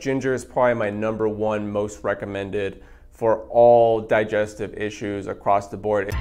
Ginger is probably my number one most recommended for all digestive issues across the board.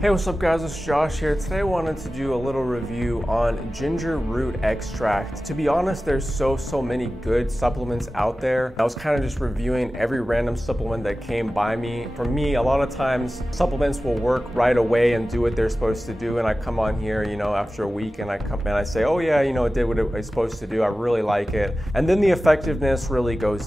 Hey, what's up guys? It's Josh here. Today I wanted to do a little review on ginger root extract. To be honest, there's so, so many good supplements out there. I was kind of just reviewing every random supplement that came by me. For me, a lot of times supplements will work right away and do what they're supposed to do. And I come on here, you know, after a week and I come and I say, oh yeah, you know, it did what it was supposed to do. I really like it. And then the effectiveness really goes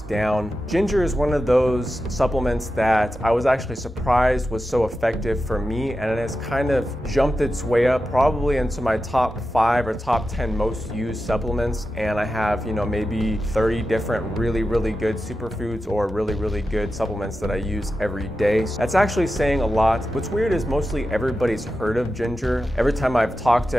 down. Ginger is one of those supplements that I was actually surprised was so effective for me. And has kind of jumped its way up probably into my top five or top 10 most used supplements. And I have, you know, maybe 30 different really, really good superfoods or really, really good supplements that I use every day. That's actually saying a lot. What's weird is mostly everybody's heard of ginger. Every time I've talked to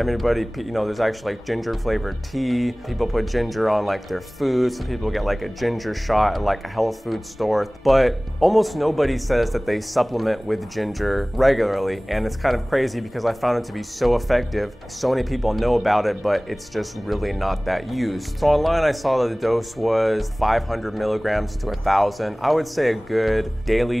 anybody, you know, there's actually like ginger flavored tea. People put ginger on like their food. Some people get like a ginger shot at like a health food store. But almost nobody says that they supplement with ginger regularly. And it's it's kind of crazy because I found it to be so effective. So many people know about it, but it's just really not that used. So online I saw that the dose was 500 milligrams to 1,000. I would say a good daily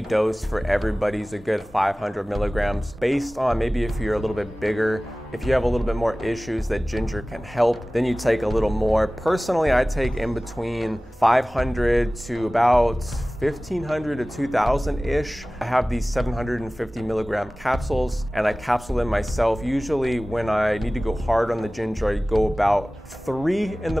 dose for everybody is a good 500 milligrams based on maybe if you're a little bit bigger if you have a little bit more issues that ginger can help, then you take a little more. Personally, I take in between 500 to about 1500 to 2000-ish. I have these 750 milligram capsules and I capsule them myself. Usually when I need to go hard on the ginger, I go about three in the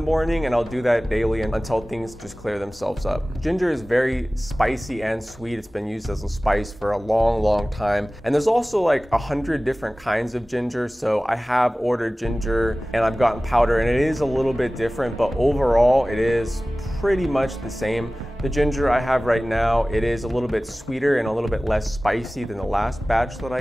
morning and I'll do that daily until things just clear themselves up. Ginger is very spicy and sweet. It's been used as a spice for a long, long time. And there's also like a hundred different kinds of ginger. So I have ordered ginger and I've gotten powder and it is a little bit different, but overall it is pretty much the same. The ginger I have right now, it is a little bit sweeter and a little bit less spicy than the last batch that I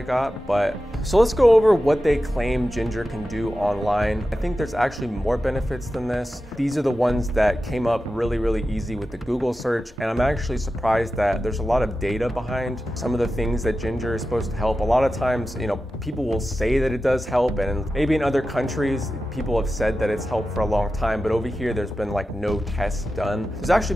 got. But so let's go over what they claim ginger can do online. I think there's actually more benefits than this. These are the ones that came up really, really easy with the Google search. And I'm actually surprised that there's a lot of data behind some of the things that ginger is supposed to help. A lot of times, you know, people will say that it does help. And maybe in other countries, people have said that it's helped for a long time. But over here, there's been like no tests done. There's actually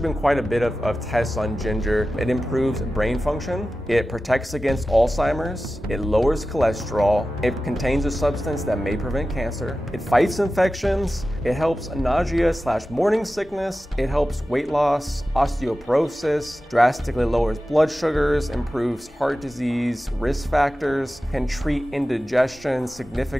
been quite a bit of of tests on ginger. It improves brain function, it protects against Alzheimer's, it lowers cholesterol, it contains a substance that may prevent cancer, it fights infections, it helps nausea slash morning sickness, it helps weight loss, osteoporosis, drastically lowers blood sugars, improves heart disease, risk factors, can treat indigestion, significantly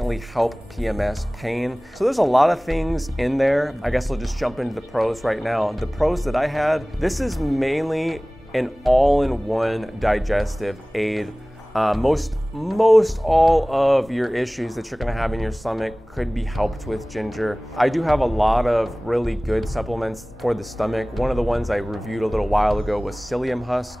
help PMS pain. So there's a lot of things in there. I guess I'll just jump into the pros right now. The pros that I had, this is mainly an all-in-one digestive aid uh, most, most all of your issues that you're gonna have in your stomach could be helped with ginger. I do have a lot of really good supplements for the stomach. One of the ones I reviewed a little while ago was psyllium husk.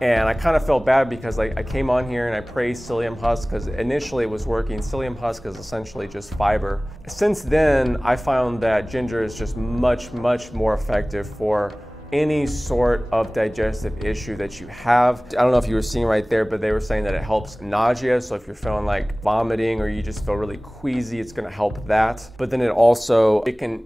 And I kind of felt bad because I, I came on here and I praised psyllium husk because initially it was working. Psyllium husk is essentially just fiber. Since then, I found that ginger is just much, much more effective for any sort of digestive issue that you have. I don't know if you were seeing right there, but they were saying that it helps nausea. So if you're feeling like vomiting or you just feel really queasy, it's gonna help that. But then it also, it can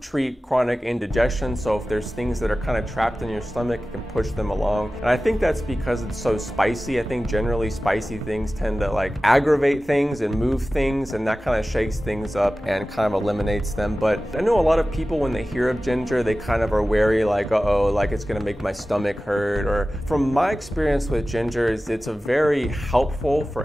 treat chronic indigestion. So if there's things that are kind of trapped in your stomach, it can push them along. And I think that's because it's so spicy. I think generally spicy things tend to like aggravate things and move things and that kind of shakes things up and kind of eliminates them. But I know a lot of people when they hear of ginger, they kind of are wary like, uh-oh, like like it's gonna make my stomach hurt. Or from my experience with ginger is it's a very helpful for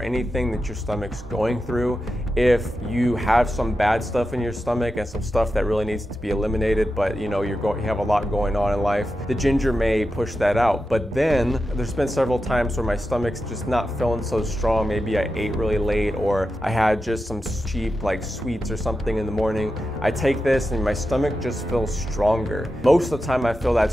anything that your stomach's going through. If you have some bad stuff in your stomach and some stuff that really needs to be eliminated, but you know you're going, you have a lot going on in life, the ginger may push that out. But then there's been several times where my stomach's just not feeling so strong. Maybe I ate really late or I had just some cheap like sweets or something in the morning. I take this and my stomach just feels stronger. Most of the time I feel that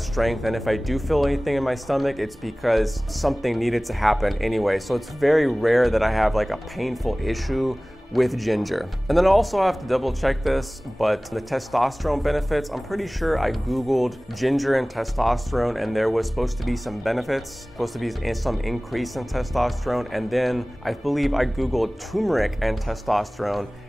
strength and if I do feel anything in my stomach, it's because something needed to happen anyway. So it's very rare that I have like a painful issue with ginger. And then also I have to double check this, but the testosterone benefits, I'm pretty sure I Googled ginger and testosterone and there was supposed to be some benefits, supposed to be some increase in testosterone. And then I believe I Googled turmeric and testosterone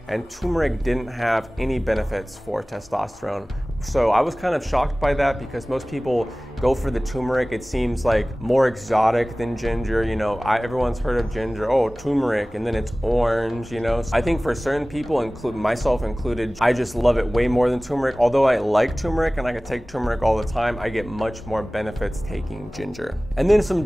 and turmeric didn't have any benefits for testosterone So I was kind of shocked by that because most people go for the turmeric. It seems like more exotic than ginger. You know, I, everyone's heard of ginger. Oh, turmeric, and then it's orange. You know, so I think for certain people, include myself included, I just love it way more than turmeric. Although I like turmeric and I could take turmeric all the time, I get much more benefits taking ginger. And then some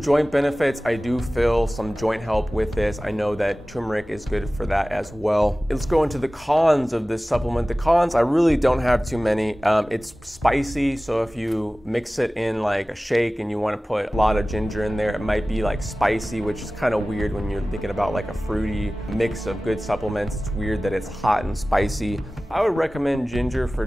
joint benefits. I do feel some joint help with this. I know that turmeric is good for that as well. Let's go into the cons of this supplement. The cons, I really don't have too many. Um, Um, it's spicy, so if you mix it in like a shake and you want to put a lot of ginger in there, it might be like spicy, which is kind of weird when you're thinking about like a fruity mix of good supplements. It's weird that it's hot and spicy. I would recommend ginger for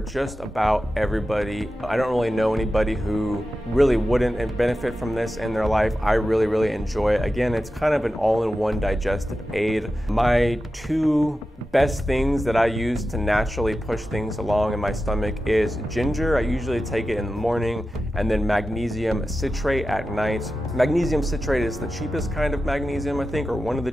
just about everybody. I don't really know anybody who really wouldn't benefit from this in their life. I really, really enjoy it. Again, it's kind of an all-in-one digestive aid. My two best things that I use to naturally push things along in my stomach is ginger. I usually take it in the morning and then magnesium citrate at night. Magnesium citrate is the cheapest kind of magnesium, I think, or one of the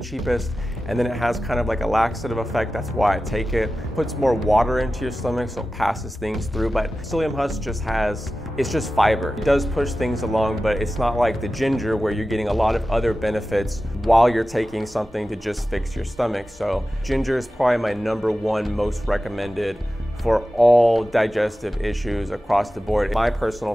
cheapest. And then it has kind of like a laxative effect. That's why I take it. Puts more water into your stomach, so it passes things through. But psyllium husk just has, it's just fiber. It does push things along, but it's not like the ginger where you're getting a lot of other benefits while you're taking something to just fix your stomach. So ginger is probably my number one most recommended for all digestive issues across the board. My personal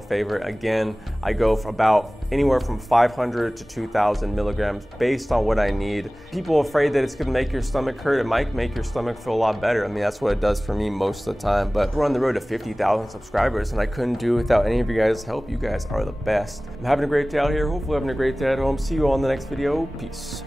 favorite, again, I go for about anywhere from 500 to 2000 milligrams based on what I need. People afraid that it's gonna make your stomach hurt. It might make your stomach feel a lot better. I mean, that's what it does for me most of the time, but we're on the road to 50,000 subscribers and I couldn't do without any of you guys' help. You guys are the best. I'm having a great day out here. Hopefully having a great day at home. See you all in the next video. Peace.